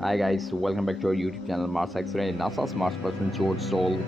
Hi guys, welcome back to our YouTube channel Mars X-ray. NASA's Mars Perseverance rover Sol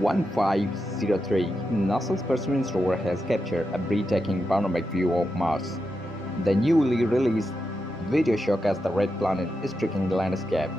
1503. NASA's Perseverance rover has captured a breathtaking panoramic view of Mars. The newly released video showcases the red planet streaking the landscape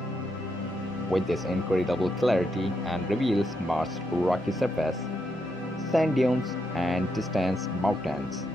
with this incredible clarity and reveals Mars' rocky surface, sand dunes, and distant mountains.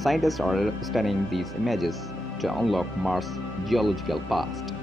Scientists are studying these images to unlock Mars' geological past.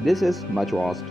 This is much watched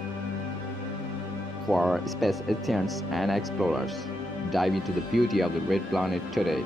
for space enthusiasts and explorers. Dive into the beauty of the red planet today.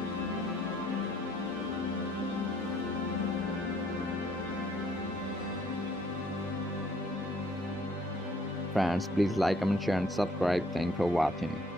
Friends, please like, comment, share, and subscribe. Thanks for watching.